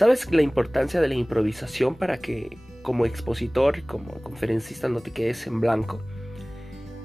¿Sabes la importancia de la improvisación para que como expositor como conferencista no te quedes en blanco?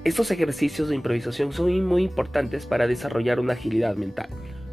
Estos ejercicios de improvisación son muy importantes para desarrollar una agilidad mental.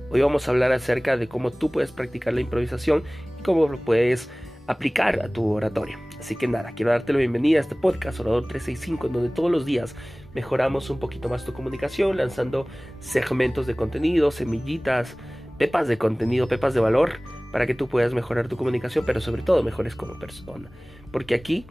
Hoy vamos a hablar acerca de cómo tú puedes practicar la improvisación y cómo lo puedes aplicar a tu oratoria. Así que nada, quiero darte la bienvenida a este podcast Orador 365, en donde todos los días mejoramos un poquito más tu comunicación, lanzando segmentos de contenido, semillitas, pepas de contenido, pepas de valor, para que tú puedas mejorar tu comunicación, pero sobre todo mejores como persona. Porque aquí,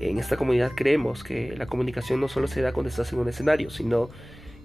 en esta comunidad, creemos que la comunicación no solo se da cuando estás en un escenario, sino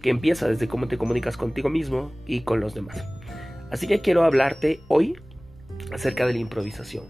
que empieza desde cómo te comunicas contigo mismo y con los demás. Así que quiero hablarte hoy acerca de la improvisación.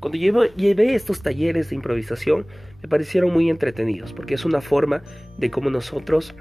Cuando llevé estos talleres de improvisación me parecieron muy entretenidos porque es una forma de cómo nosotros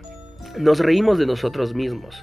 nos reímos de nosotros mismos.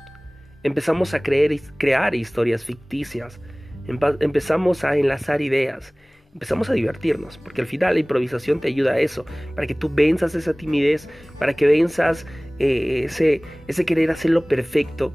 Empezamos a creer, crear historias ficticias, empezamos a enlazar ideas, empezamos a divertirnos, porque al final la improvisación te ayuda a eso, para que tú venzas esa timidez, para que venzas eh, ese, ese querer hacerlo perfecto.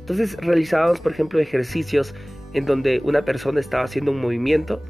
Entonces realizábamos, por ejemplo, ejercicios en donde una persona estaba haciendo un movimiento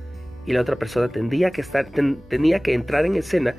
y la otra persona tendría que estar, tenía que entrar en escena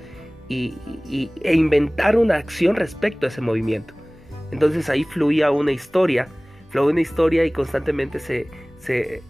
y, e inventar una acción respecto a ese movimiento. Entonces ahí fluía una historia, fluía una historia y constantemente se,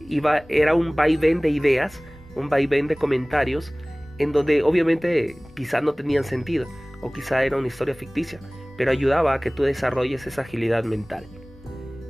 iba, era un vaivén de ideas, un vaivén de comentarios, en donde obviamente quizá no tenían sentido, o quizá era una historia ficticia, pero ayudaba a que tú desarrolles esa agilidad mental.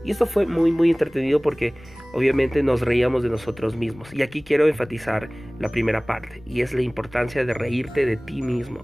Y esto fue muy muy entretenido porque obviamente nos reíamos de nosotros mismos. Y aquí quiero enfatizar la primera parte, y es la importancia de reírte de ti mismo.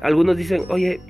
Algunos dicen, oye,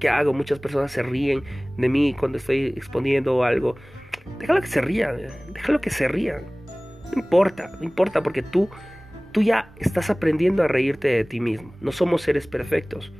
¿qué hago? Muchas personas se ríen de mí cuando estoy exponiendo algo. Déjalo que se rían, déjalo que se rían. No importa, no importa porque tú, tú ya estás aprendiendo a reírte de ti mismo. No somos seres perfectos.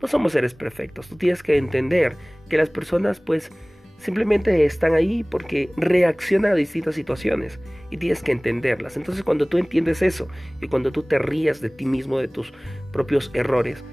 No somos seres perfectos. Tú tienes que entender que las personas pues simplemente están ahí porque reaccionan a distintas situaciones y tienes que entenderlas. Entonces cuando tú entiendes eso y cuando tú te rías de ti mismo, de tus propios errores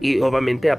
y obviamente,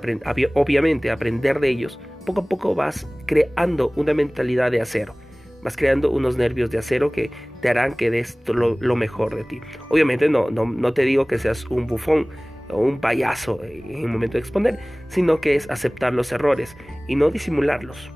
obviamente aprender de ellos, poco a poco vas creando una mentalidad de acero. Vas creando unos nervios de acero que te harán que des lo, mejor de ti. Obviamente no, no, no te digo que seas un bufón, o un payaso en el momento de exponer, sino que es aceptar los errores y no disimularlos.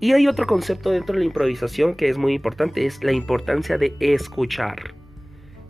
Y hay otro concepto dentro de la improvisación que es muy importante, es la importancia de escuchar.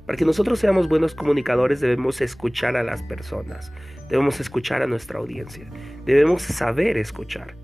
Para que nosotros seamos buenos comunicadores debemos escuchar a las personas, debemos escuchar a nuestra audiencia, debemos saber escuchar.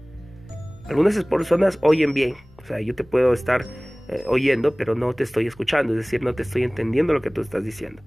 Algunas personas oyen bien, o sea, yo te puedo estar eh, oyendo, pero no te estoy escuchando, es decir, no te estoy entendiendo lo que tú estás diciendo.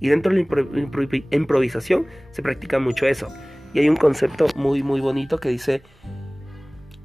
Y dentro de la improvisación se practica mucho eso. Y hay un concepto muy, muy bonito que dice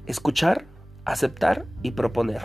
escuchar, aceptar y proponer.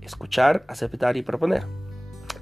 Escuchar, aceptar y proponer.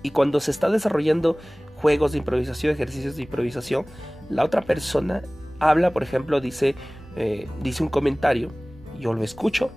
Y cuando se está desarrollando juegos de improvisación, ejercicios de improvisación, la otra persona habla, por ejemplo, dice, eh, dice un comentario, yo lo escucho,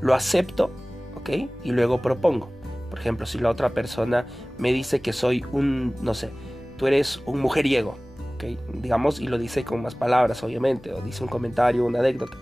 lo acepto, ¿ok? Y luego propongo. Por ejemplo, si la otra persona me dice que soy un, no sé, tú eres un mujeriego, ¿okay? digamos, y lo dice con más palabras, obviamente, o dice un comentario, una anécdota,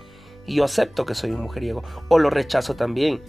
y yo acepto que soy un mujeriego, o lo rechazo también.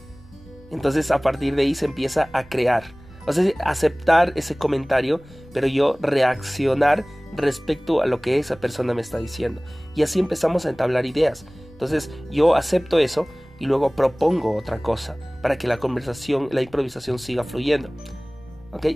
Entonces a partir de ahí se empieza a crear, o sea, aceptar ese comentario, pero yo reaccionar respecto a lo que esa persona me está diciendo. Y así empezamos a entablar ideas. Entonces yo acepto eso y luego propongo otra cosa para que la conversación, la improvisación siga fluyendo.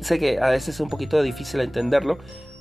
Sé que a veces es un poquito difícil entenderlo,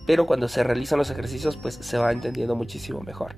pero cuando se realizan los ejercicios pues se va entendiendo muchísimo mejor.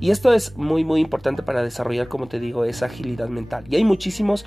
Y esto es muy muy importante para desarrollar, como te digo, esa agilidad mental. Y hay muchísimos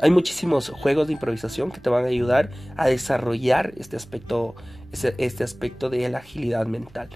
hay muchísimos juegos de improvisación que te van a ayudar a desarrollar este aspecto este aspecto de la agilidad mental.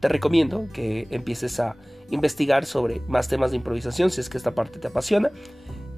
Te recomiendo que empieces a investigar sobre más temas de improvisación si es que esta parte te apasiona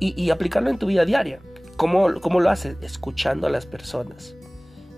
y, y aplicarlo en tu vida diaria. ¿Cómo, lo haces? Escuchando a las personas.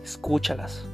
Escúchalas.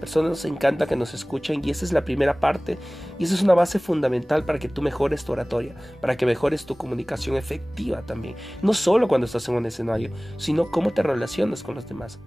Personas nos encanta que nos escuchen y esa es la primera parte y esa es una base fundamental para que tú mejores tu oratoria, para que mejores tu comunicación efectiva también. No solo cuando estás en un escenario, sino cómo te relacionas con los demás.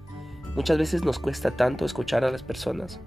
Muchas veces nos cuesta tanto escuchar a las personas.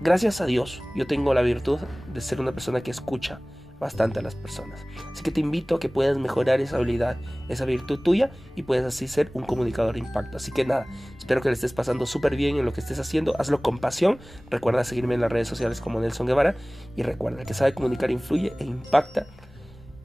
Gracias a Dios, yo tengo la virtud de ser una persona que escucha bastante a las personas. Así que te invito a que puedas mejorar esa habilidad, esa virtud tuya y puedas así ser un comunicador de impacto. Así que nada, espero que le estés pasando súper bien en lo que estés haciendo. Hazlo con pasión. Recuerda seguirme en las redes sociales como Nelson Guevara y recuerda que sabe comunicar influye e impacta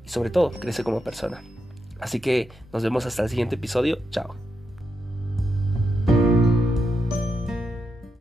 y sobre todo crece como persona. Así que nos vemos hasta el siguiente episodio. Chao.